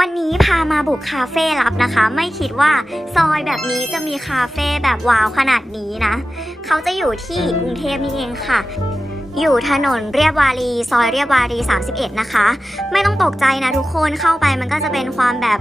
วันนี้พามาบุกคาเฟ่ลับนะคะ ไม่คิดว่าซอยแบบนี้จะมีคาเฟ่แบบว้าวขนาดนี้นะ เขาจะอยู่ที่กรุงเทพนี่เองค่ะ อยู่ถนนเรียบวารีซอยเรียบวารี 31 นะคะ ไม่ต้องตกใจนะทุกคนเข้าไปมันก็จะเป็นความแบบ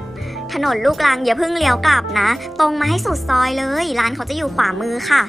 ถนนลูกรังอย่าเพิ่งเลี้ยวกลับนะ ตรงมาให้สุดซอยเลย ร้านเขาจะอยู่ขวามือค่ะ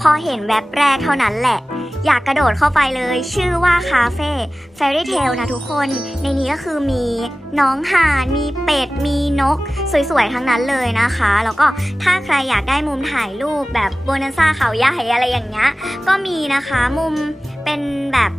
พอเห็นแว็บแรกเท่านั้นแหละ อยากกระโดดเข้าไปเลย ชื่อว่าคาเฟ่ Fairy Tale นะทุกคน ในนี้ก็คือมีน้องห่านมีเป็ด มีนก สวยๆ ทั้งนั้นเลยนะคะ แล้วก็ถ้าใครอยากได้มุมถ่ายรูปแบบโบนันซ่าเขาใหญ่อะไรอย่างเงี้ย ก็มีนะคะมุมเป็นแบบ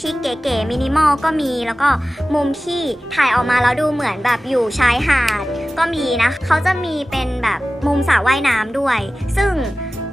ชิคๆเก๋ๆมินิมอลก็มีแล้วก็มุมที่ถ่ายออกมาแล้วดูเหมือนแบบอยู่ชายหาดก็มีนะ เขาจะมีเป็นแบบมุมสระว่ายน้ำด้วย ซึ่ง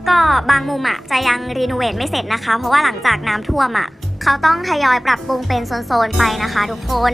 ก็บางมุมอะจะยังรีโนเวทไม่เสร็จนะคะ เพราะว่าหลังจากน้ำท่วมอะเขาต้องทยอยปรับปรุงเป็นโซนๆไปนะคะทุกคน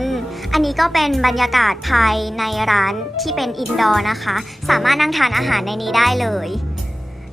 อันนี้ก็เป็นบรรยากาศภายในร้านที่เป็นอินดอร์นะคะ สามารถนั่งทานอาหารในนี้ได้เลย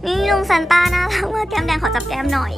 นี่ลุงซันต้าน่ารักมากแก้มแดงขอจับแก้มหน่อย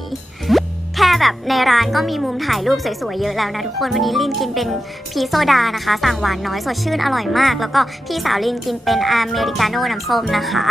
แค่แบบในร้านก็มีมุมถ่ายรูปสวยๆเยอะแล้วนะทุกคน วันนี้ลินกินเป็นพีโซดานะคะ สั่งหวานน้อยสดชื่นอร่อยมาก แล้วก็พี่สาวลินกินเป็นอเมริกาโน่น้ำส้มนะคะ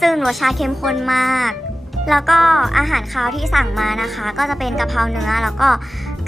ซึ่งรสชาติเข้มข้นมาก แล้วก็อาหารคาวที่สั่งมานะคะ ก็จะเป็นกะเพราเนื้อแล้วก็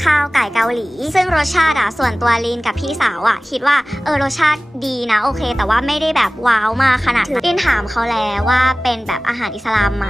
ข้าวไก่เกาหลี ซึ่งรสชาติอะส่วนตัวลินกับพี่สาวอะคิดว่าเออรสชาติดีนะโอเค แต่ว่าไม่ได้แบบว้าวมากขนาดนั้ลินถามเขาแล้วว่าเป็นแบบอาหารอิสลามไหม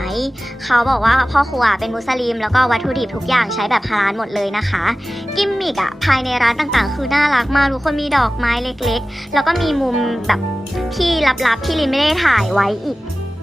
เขาบอกว่าพ่อครัวเป็นมุสลิม แล้วก็วัตถุดิบทุกอย่างใช้แบบฮาลาลหมดเลยนะคะ กิมมิกอะภายในร้านต่างๆ คือน่ารักมากทุกคนมีดอกไม้เล็ก ๆ แล้วก็มีมุมแบบที่ลับๆที่ลินไม่ได้ถ่ายไว้อีก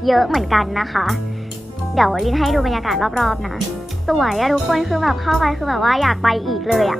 เยอะเหมือนกันนะคะ เดี๋ยวลินให้ดูบรรยากาศรอบๆนะ สวยอะทุกคนคือแบบเข้าไปคือแบบว่าอยากไปอีกเลยอะ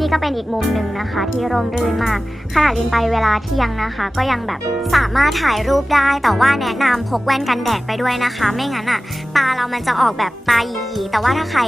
นี่ก็เป็นอีกมุมหนึ่งนะคะ ที่ร่มรื่นมากขนาดลินไปเวลาเที่ยงนะคะ ก็ยังแบบสามารถถ่ายรูปได้ แต่ว่าแนะนำพกแว่นกันแดดไปด้วยนะคะ ไม่งั้นอะตาเรามันจะออกแบบตาหยีๆแต่ว่าถ้าใคร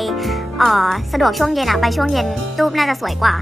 ออสะดวกช่วงเย็นอะไปช่วงเย็นรูปน่าจะสวยกว่า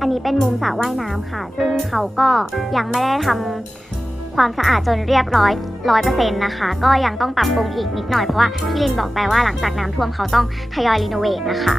อันนี้เป็นมุมสระว่ายน้ำค่ะ ซึ่งเขาก็ยังไม่ได้ทำ ความสะอาดจนเรียบร้อยร้อยเปอร์เซ็นต์นะคะ ก็ยังต้องปรับปรุงอีกนิดหน่อยเพราะว่าที่ลินบอกไปว่าหลังจากน้ำท่วมเขาต้องทยอยรีโนเวทนะคะ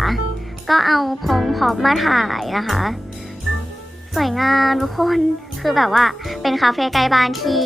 ก็เอาพงพอบมาถ่ายนะคะ สวยงามทุกคนคือแบบว่าเป็นคาเฟ่ใกล้บ้านที่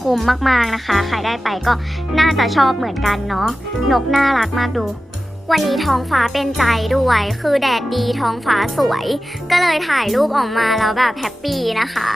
คุ้มมากๆนะคะ ใครได้ไปก็น่าจะชอบเหมือนกันเนาะนกน่ารักมากดูวันนี้ท้องฟ้าเป็นใจด้วย คือแดดดีท้องฟ้าสวย ก็เลยถ่ายรูปออกมาแล้วแบบแฮปปี้นะคะ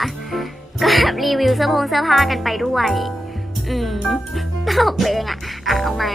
ก็แบบรีวิวเสื้อผงเสื้อผ้ากันไปด้วย อืมตลกเลยอะ อะเอาไหม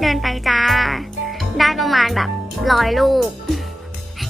เดินไปจ้า ได้ประมาณแบบร้อยรูป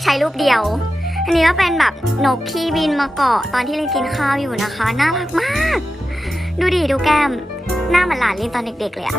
ใช้รูปเดียว อันนี้ก็เป็นแบบนกที่บินมาเกาะตอนที่ลินกินข้าวอยู่นะคะ น่ารักมาก ดูดิดูแก้ม หน้าเหมือนหลานลินตอนเด็กๆเลยอะ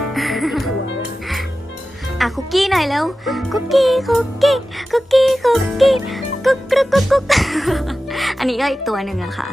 อะคุกกี้หน่อยเร็วคุกกี้คุกกี้คุกกี้คุกกี้กุ๊กกุ๊กกุ๊กกุ๊กอันนี้ก็อีกตัวหนึ่งอะค่ะ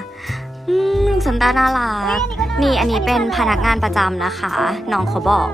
อืมสันดาน่ารัก นี่อันนี้เป็นพนักงานประจำนะคะ น้องเขาบอก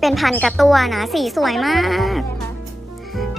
เป็นพันกระตัวนะ สีสวยมาก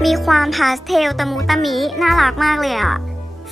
มีความพาสเทลตะมุตะมิ น่ารักมากเลยอะ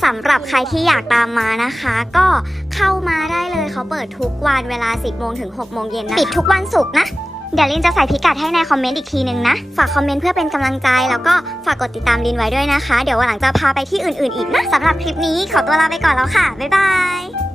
สำหรับใครที่อยากตามมานะคะ ก็เข้ามาได้เลยเขาเปิดทุกวันเวลา 10โมงถึง6โมงเย็นนะ ปิดทุกวันศุกร์นะ เดี๋ยวลินจะใส่พิกัดให้ในคอมเมนต์อีกทีนึงนะ ฝากคอมเมนต์เพื่อเป็นกำลังใจ แล้วก็ฝากกดติดตามลินไว้ด้วยนะคะ เดี๋ยววันหลังจะพาไปที่อื่นๆอีกนะสำหรับคลิปนี้ขอตัวลาไปก่อนแล้วค่ะ บ๊ายบาย